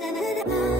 da da da